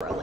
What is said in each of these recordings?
Alright,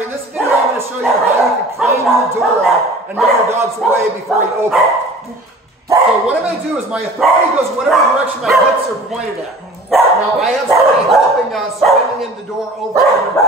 in this video I'm going to show you how you can claim the door and move your dogs away before you open it. So what I'm going to do is my authority goes whatever direction my hips are pointed at. Now I have somebody helping us surrounding in the door over and over.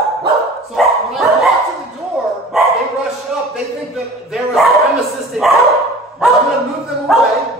So when I walk to the door, they rush up, they think that they're, I'm assisting them. So I'm going to move them away.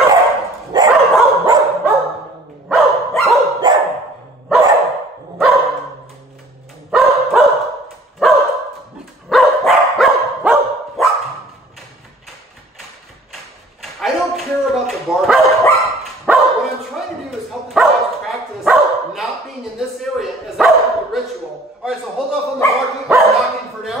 I don't care about the barking. What I'm trying to do is help the dogs practice not being in this area as a ritual. All right, so hold off on the barking and knocking for now.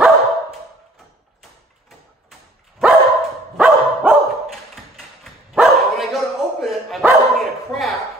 Now, when I go to open it, I'm opening a crack.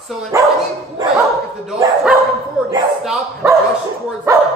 So at any point, if the dog starts to come forward, you stop and rush towards them.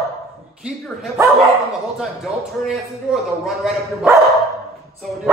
Keep your hips open the whole time. Don't turn and answer the door. They'll run right up your butt. So do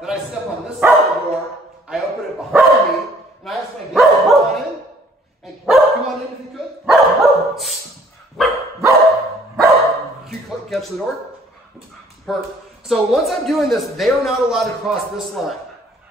Then I step on this side of the door. I open it behind me, and I ask my guest to come on in. And come on in if you could. Can catch the door? Perfect. So once I'm doing this, they are not allowed to cross this line.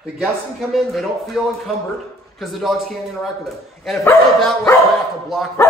The guests can come in, they don't feel encumbered because the dogs can't interact with them. And if I go that way, I have to block them.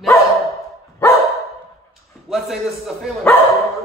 Now, let's say this is a family member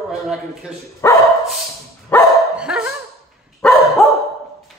I'm not going to kiss you.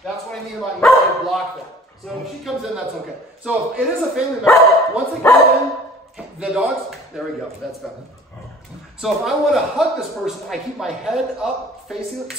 That's what I mean about you can't block them. So if she comes in, that's okay. So if it is a family member, once they come in, the dogs, there we go, that's better. So if I want to hug this person, I keep my head up facing it.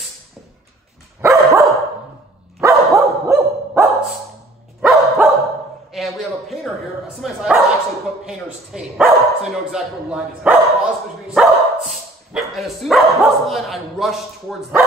And we have a painter here. Sometimes I actually put painter's tape so I know exactly what the line is. I pause between and as soon as I cross the line, I rush towards them.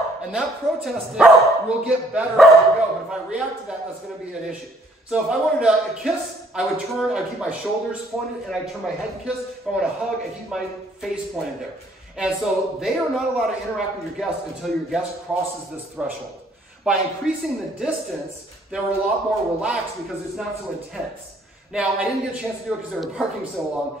And that protesting will get better as we go. But if I react to that, that's going to be an issue. So if I wanted to kiss, I would turn, I'd keep my shoulders pointed, and I'd turn my head and kiss. If I want to hug, I keep my face pointed there. And so they are not allowed to interact with your guest until your guest crosses this threshold. By increasing the distance, they're a lot more relaxed because it's not so intense. Now, I didn't get a chance to do it because they were barking so long,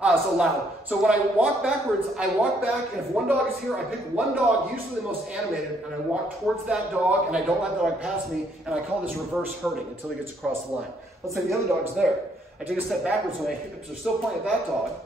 uh, so loud. So when I walk backwards, I walk back, and if one dog is here, I pick one dog, usually the most animated, and I walk towards that dog, and I don't let the dog pass me, and I call this reverse herding until he gets across the line. Let's say the other dog's there. I take a step backwards, and my hips are still pointing at that dog,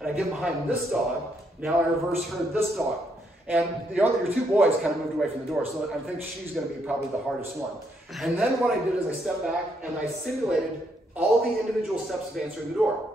and I get behind this dog. Now I reverse herd this dog. And the other, your two boys kind of moved away from the door, so I think she's going to be probably the hardest one. And then what I did is I stepped back and I simulated all the individual steps of answering the door.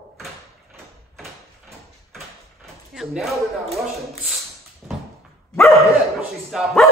So now they're not rushing. They but she stopped at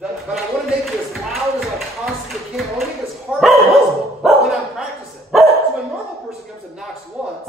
the. That- but I want to make it as loud as I possibly can. I want to make it as hard as possible when I'm practicing. So when a normal person comes and knocks once,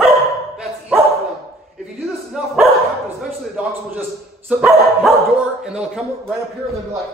that's easy for them. If you do this enough, what will happen is eventually the dogs will just sit at your door and they'll come right up here and they'll be like,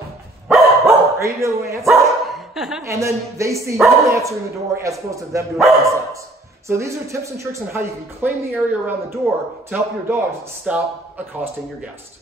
are you going to answer that? And then they see you answering the door as opposed to them doing it themselves. So these are tips and tricks on how you can claim the area around the door to help your dogs stop accosting your guest.